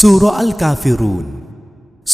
ซูรอัลกาฟิรูน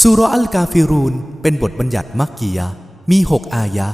ซูรอัลกาฟิรูนเป็นบทบัญญัติมักกียะมีหกอายะ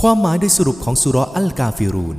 ความหมายโดยสรุปของซูรอัลกาฟิรูน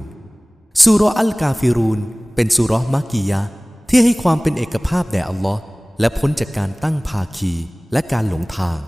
ซูรอัลกาฟิรูนเป็นซูรมักกียะที่ให้ความเป็นเอกภาพแด่อัลลอฮ์และพ้นจากการตั้งภาคีและการหลงทาง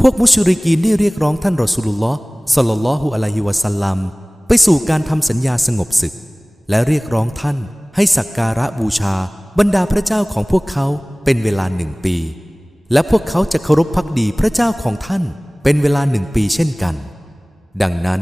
พวกมุชริกีนได้เรียกร้องท่านรอสูลุลลอฮ์สลลลลอฮุอะลัยฮิวะสัลลัมไปสู่การทำสัญญาสงบศึก และเรียกร้องท่านให้สักการะบูชาบรรดาพระเจ้าของพวกเขา เป็นเวลาหนึ่งปี และพวกเขาจะเคารพพักดีพระเจ้าของท่านเป็นเวลาหนึ่งปีเช่นกัน ดังนั้น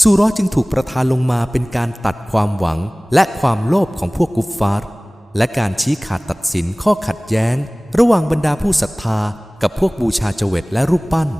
ซูรอจึงถูกประทานลงมาเป็นการตัดความหวังและความโลภของพวกกุฟฟาร์และการชี้ขาดตัดสินข้อขัดแย้ง ระหว่างบรรดาผู้ศรัทธากับพวกบูชาเจเวตและรูปปั้น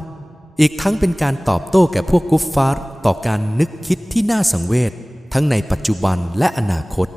อีกทั้งเป็นการตอบโต้แก่พวกกุฟฟาร์ต่อการนึกคิดที่น่าสังเวชทั้งในปัจจุบันและอนาคต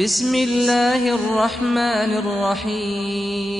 بسم الله الرحمن الرحيم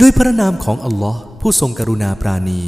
ด้วยพระนามของอัลลอฮ์ผู้ทรงกรุณาปราณี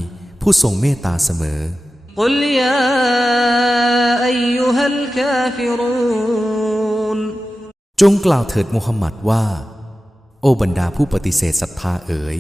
ผู้ทรงเมตตาเสมอ قل يا أيها الكافرون จงกล่าวเถิดมุฮัมมัดว่า โอบรรดาผู้ปฏิเสธศรัทธาเอ๋ย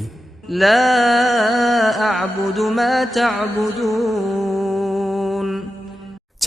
لا أعبد ما تعبدون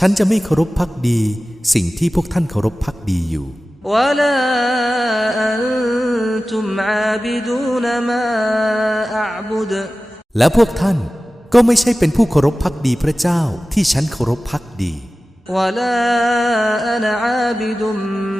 ฉันจะไม่เคารพพักดี สิ่งที่พวกท่านเคารพพักดีอยู่ ولا أنتم عابدون ما أعبد และพวกท่านก็ไม่ใช่เป็นผู้เคารพพักดีพระเจ้าที่ฉันเคารพพักดี ولا أنا عابد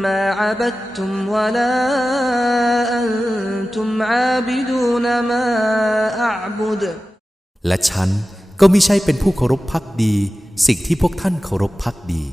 ما عبدتم ولا أنتم عابدون ما أعبد และฉันก็ไม่ใช่เป็นผู้เคารพพักดี สิ่งที่พวกท่านเคารพพักดี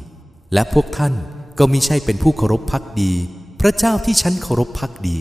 และพวกท่านก็ไม่ใช่เป็นผู้เคารพพักดี พระเจ้าที่ฉันเคารพพักดี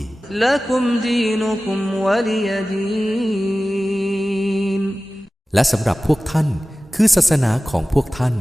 และสำหรับพวกท่านคือศาสนาของพวกท่าน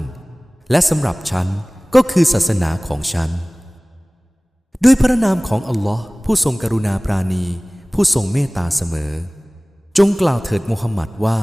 และสำหรับฉันก็คือศาสนาของฉัน ด้วยพระนามของอัลลอฮ์ผู้ทรงกรุณาปราณี ผู้ทรงเมตตาเสมอ จงกล่าวเถิดมุฮัมมัดว่า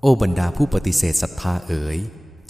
โอ้บรรดาผู้ปฏิเสธศรัทธาเอ๋ย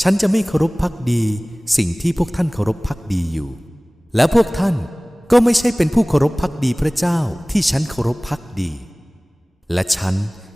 ฉันจะไม่เคารพพักดี สิ่งที่พวกท่านเคารพพักดีอยู่ และพวกท่านก็ไม่ใช่เป็นผู้เคารพพักดีพระเจ้าที่ฉันเคารพพักดี และฉัน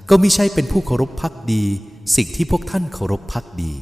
ก็ไม่ใช่เป็นผู้เคารพพักดี สิ่งที่พวกท่านเคารพพักดี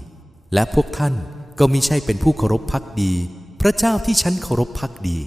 และพวกท่านก็ไม่ใช่เป็นผู้เคารพพักดี พระเจ้าที่ฉันเคารพพักดี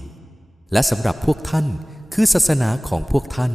และสำหรับพวกท่านคือศาสนาของพวกท่าน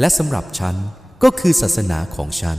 และสำหรับฉันก็คือศาสนาของฉัน